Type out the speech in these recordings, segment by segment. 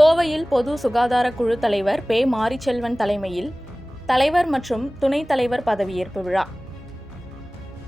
கோவையில் பொது சுகாதார குழு தலைவர் பே மாரிச்செல்வன் தலைமையில் தலைவர் மற்றும் துணைத் தலைவர் பதவியேற்பு விழா.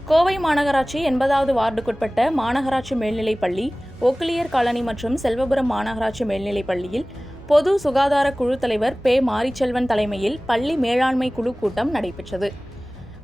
கோவை மாநகராட்சி எண்பதாவது வார்டுக்குட்பட்ட மாநகராட்சி மேல்நிலைப் பள்ளி ஒக்கிலியர் காலனி மற்றும் செல்வபுரம் மாநகராட்சி மேல்நிலைப் பள்ளியில் பொது சுகாதார குழு தலைவர் பே மாரிச்செல்வன் தலைமையில் பள்ளி மேலாண்மை குழு கூட்டம் நடைபெற்றது.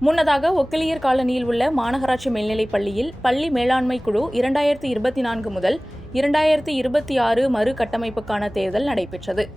முன்னதாக ஒக்கிலியர் காலனியில் உள்ள மாநகராட்சி மேல்நிலைப் பள்ளியில் பள்ளி மேலாண்மை குழு இரண்டாயிரத்தி இருபத்தி நான்கு முதல் இரண்டாயிரத்தி இருபத்தி ஆறு மறு கட்டமைப்புக்கான தேர்தல் நடைபெற்றது.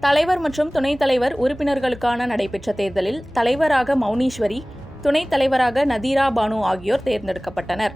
தலைவர் மற்றும் துணைத் தலைவர் உறுப்பினர்களுக்கான நடைபெற்ற தேர்தலில் தலைவராக மௌனீஸ்வரி துணைத் தலைவராக நதீரா பானு ஆகியோர் தேர்ந்தெடுக்கப்பட்டனர்.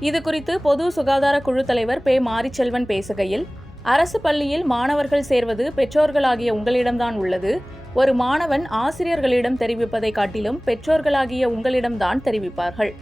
இதுகுறித்து பொது சுகாதார குழு தலைவர் பே மாரிச்செல்வன் பேசுகையில் அரசு பள்ளியில் மாணவர்கள் சேர்வது பெற்றோர்களாகிய உங்களிடம்தான் உள்ளது. ஒரு மாணவன் ஆசிரியர்களிடம் தெரிவிப்பதை காட்டிலும் பெற்றோர்களாகிய உங்களிடம்தான் தெரிவிப்பார்கள்.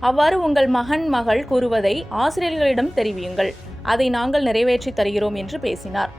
அவ்வாறு உங்கள் மகன் மகள் கூறுவதை ஆசிரியர்களிடம் தெரிவியுங்கள். அதை நாங்கள் நிறைவேற்றி தருகிறோம் என்று பேசினார்.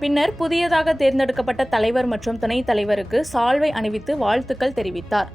பின்னர் புதியதாக தேர்ந்தெடுக்கப்பட்ட தலைவர் மற்றும் துணைத் தலைவருக்கு சால்வை அணிவித்து வாழ்த்துக்கள் தெரிவித்தார்.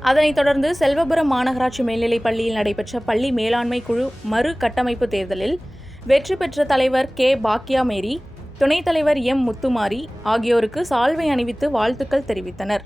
அதனைத் தொடர்ந்து செல்வபுரம் மாநகராட்சி மேல்நிலைப் பள்ளியில் நடைபெற்ற பள்ளி மேலாண்மை குழு மறு கட்டமைப்பு தேர்தலில் வெற்றி பெற்ற தலைவர் கே. பாக்கியா மேரி துணைத் தலைவர் எம். முத்துமாரி ஆகியோருக்கு சால்வை அணிவித்து வாழ்த்துக்கள் தெரிவித்தனர்.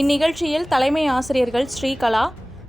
இந்நிகழ்ச்சியில் தலைமை ஆசிரியர்கள் ஸ்ரீகலா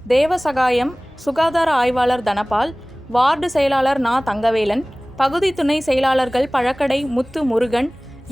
தேவசகாயம் சுகாதார ஆய்வாளர் தனபால் வார்டு செயலாளர் நா. தங்கவேலன் பகுதி துணை செயலாளர்கள் பழக்கடை முத்து முருகன்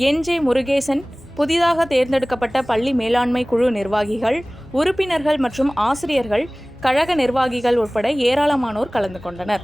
என்ஜே முருகேசன் புதிதாக தேர்ந்தெடுக்கப்பட்ட பள்ளி மேலாண்மை குழு நிர்வாகிகள் உறுப்பினர்கள் மற்றும் ஆசிரியர்கள் கழக நிர்வாகிகள் உட்பட ஏராளமானோர் கலந்து கொண்டனர்.